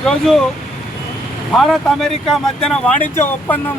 ఈరోజు భారత్ అమెరికా మధ్యన వాణిజ్య ఒప్పందం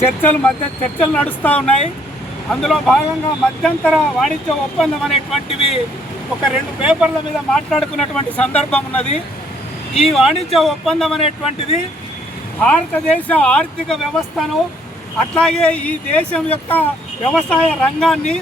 చర్చలు మధ్య చర్చలు నడుస్తూ ఉన్నాయి. అందులో భాగంగా మధ్యంతర వాణిజ్య ఒప్పందం అనేటువంటివి ఒక రెండు పేపర్ల మీద మాట్లాడుకున్నటువంటి సందర్భం ఉన్నది. ఈ వాణిజ్య ఒప్పందం అనేటువంటిది భారతదేశ ఆర్థిక వ్యవస్థను అట్లాగే ఈ దేశం యొక్క వ్యవసాయ రంగాన్ని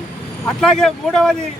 అట్లాగే మూడవది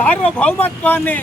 సార్వభౌమత్వాన్ని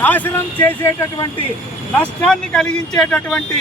నాశనం చేసేటటువంటి నష్టాన్ని కలిగించేటటువంటి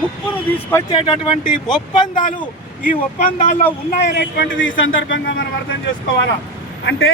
ముప్పును తీసుకొచ్చేటటువంటి ఒప్పందాలు ఈ ఒప్పందాల్లో ఉన్నాయనేటువంటిది ఈ సందర్భంగా మనం అర్థం చేసుకోవాలా? అంటే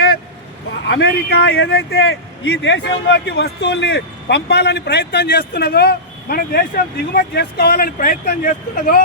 అమెరికా ఏదైతే ఈ దేశంలోకి వస్తువుల్ని పంపాలని ప్రయత్నం చేస్తున్నదో మన దేశం దిగుమతి చేసుకోవాలని ప్రయత్నం చేస్తున్నదో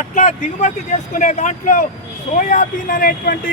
అట్లా దిగుమతి చేసుకునే దాంట్లో సోయాబీన్ అనేటువంటి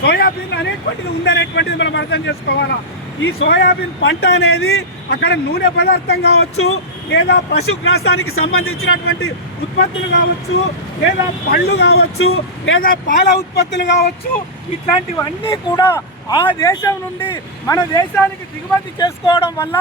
సోయాబీన్ అనేటువంటిది ఉందనేటువంటిది మనం అర్థం చేసుకోవాలా? ఈ సోయాబీన్ పంట అనేది అక్కడ నూనె పదార్థం కావచ్చు లేదా పశుగ్రాసానికి సంబంధించినటువంటి ఉత్పత్తులు కావచ్చు లేదా పళ్ళు కావచ్చు లేదా పాల ఉత్పత్తులు కావచ్చు ఇట్లాంటివన్నీ కూడా ఆ దేశం నుండి మన దేశానికి దిగుమతి చేసుకోవడం వల్ల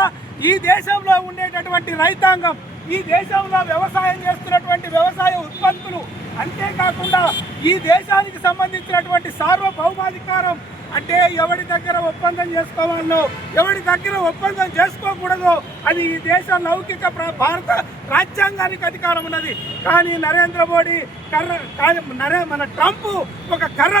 ఈ దేశంలో ఉండేటటువంటి రైతాంగం ఈ దేశంలో వ్యవసాయం చేస్తున్నటువంటి వ్యవసాయ ఉత్పత్తులు అంతేకాకుండా ఈ దేశానికి సంబంధించినటువంటి సార్వభౌమాధికారం అంటే ఎవరి దగ్గర ఒప్పందం చేసుకోవాలో ఎవరి దగ్గర ఒప్పందం చేసుకోకూడదో అది ఈ దేశ లౌకిక భారత రాజ్యాంగానికి అధికారం ఉన్నది. కానీ నరేంద్ర మోడీ కర్ర కానీ నరే మన ట్రంప్ ఒక కర్ర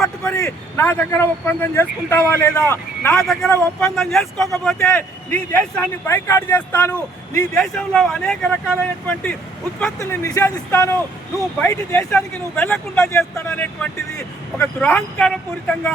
పట్టుకొని నా దగ్గర ఒప్పందం చేసుకుంటావా లేదా? నా దగ్గర ఒప్పందం చేసుకోకపోతే నీ దేశాన్ని బైకాట్ చేస్తాను. నీ దేశంలో అనేక రకాలైనటువంటి ఉత్పత్తుల్ని నిషేధిస్తాను. నువ్వు బయట దేశానికి నువ్వు వెళ్ళకుండా చేస్తాను అనేటువంటిది ఒక దురహంకారపూరితంగా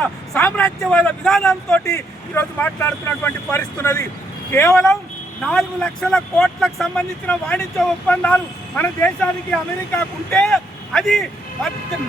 సామ్రాజ్యవాద విధానంతో ఈరోజు మాట్లాడుతున్నటువంటి పరిస్థితున్నది కేవలం నాలుగు లక్షల కోట్లకు సంబంధించిన వాణిజ్య ఒప్పందాలు మన దేశానికి అమెరికాకు ఉంటే అది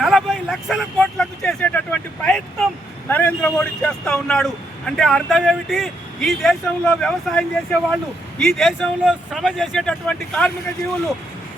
నలభై లక్షల కోట్లకు చేసేటటువంటి ప్రయత్నం నరేంద్ర మోడీ చేస్తూ ఉన్నాడు. అంటే అర్థం ఏమిటి ఈ దేశంలో వ్యవసాయం చేసే వాళ్ళు ఈ దేశంలో శ్రమ చేసేటటువంటి కార్మిక జీవులు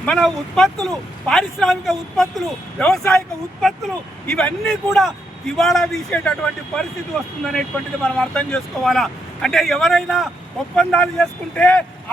మన ఉత్పత్తులు పారిశ్రామిక ఉత్పత్తులు వ్యవసాయక ఉత్పత్తులు ఇవన్నీ కూడా ఇవాళ తీసేటటువంటి పరిస్థితి వస్తుందనేటువంటిది మనం అర్థం చేసుకోవాలా? అంటే ఎవరైనా ఒప్పందాలు చేసుకుంటే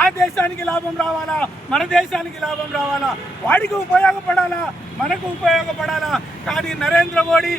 ఆ దేశానికి లాభం రావాలా? మన దేశానికి లాభం రావాలా? వాడికి ఉపయోగపడాలా? మనకు ఉపయోగపడాలా? కానీ నరేంద్ర మోడీ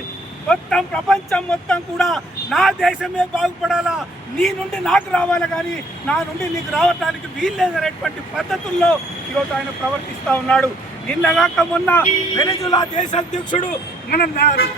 మొత్తం ప్రపంచం మొత్తం కూడా నా దేశమే బాగుపడాలా? నీ నుండి నాకు రావాలి కానీ నా నుండి నీకు రావటానికి వీల్లేదనేటువంటి పద్ధతుల్లో ఈరోజు ఆయన ప్రవర్తిస్తూ ఉన్నాడు. నిన్నగాక మొన్న వెనజులా దేశ అధ్యక్షుడు మన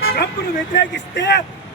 ట్రంప్ను వ్యతిరేకిస్తే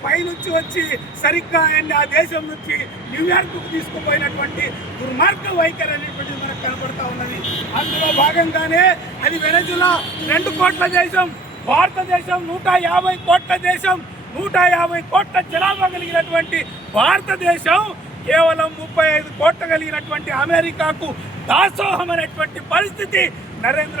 పైనుంచి వచ్చి సరిగ్గా ఆయన్ని ఆ దేశం నుంచి న్యూయార్క్కు తీసుకుపోయినటువంటి దుర్మార్గ వైఖరి అనేటువంటిది మనకు కనబడతా ఉన్నది. అందులో భాగంగానే అది వెనజులా రెండు కోట్ల దేశం భారతదేశం నూట యాభై కోట్ల దేశం నూట యాభై కోట్ల జనాభా కలిగినటువంటి భారతదేశం కేవలం ముప్పై ఐదు కోట్ల కలిగినటువంటి అమెరికాకు దాసోహం అనేటువంటి పరిస్థితి నరేంద్ర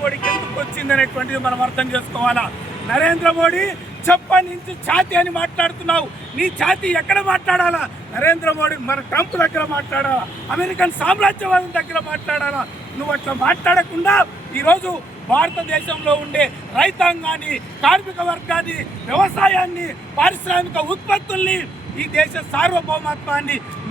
మోడీకి ఎందుకు వచ్చింది అనేటువంటిది మనం అర్థం చేసుకోవాలా? నరేంద్ర మోడీ చెప్ప నుంచి ఛాతి అని మాట్లాడుతున్నావు. నీ ఛాతి ఎక్కడ మాట్లాడాలా? నరేంద్ర మోడీ మన ట్రంప్ దగ్గర మాట్లాడాలా? అమెరికన్ సామ్రాజ్యవాదం దగ్గర మాట్లాడాలా? నువ్వు అట్లా మాట్లాడకుండా ఈరోజు భారతదేశంలో ఉండే రైతాంగాన్ని కార్మిక వర్గాన్ని వ్యవసాయాన్ని పారిశ్రామిక ఉత్పత్తుల్ని ఈ దేశ సార్వభౌమత్వాన్ని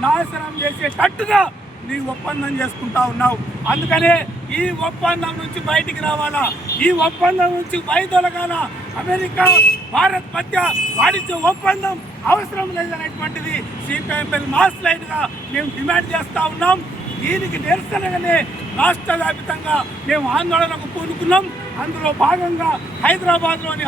నాశనం చేసేటట్టుగా నీ ఒప్పందం చేసుకుంటా ఉన్నావు. అందుకనే ఈ ఒప్పందం నుంచి బయటికి రావాలా? ఈ ఒప్పందం నుంచి వైదొలగాల అమెరికా భారత్ మధ్య వాణిజ్య ఒప్పందం అవసరం లేదనేటువంటిది సిపిఎంఎల్ మాస్ లైన్గా మేము డిమాండ్ చేస్తా ఉన్నాం. దీనికి నిరసనగానే రాష్ట్ర వ్యాప్తంగా మేము ఆందోళనకు పూనుకున్నాం. అందులో భాగంగా హైదరాబాద్లోని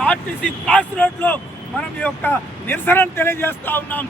ఆర్టీసీ క్రాస్ రోడ్లో మనం ఈ యొక్క నిరసనను తెలియజేస్తా ఉన్నాం.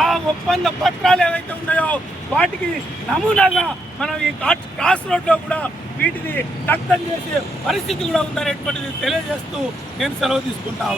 ఆ ఒప్పంద పత్రాలు ఏవైతే ఉన్నాయో వాటికి నమూనాగా మనం ఈ క్రాస్- రోడ్లో కూడా వీటిని దగ్ధం చేసే పరిస్థితి కూడా ఉందనేటువంటిది తెలియజేస్తూ నేను సెలవు తీసుకుంటా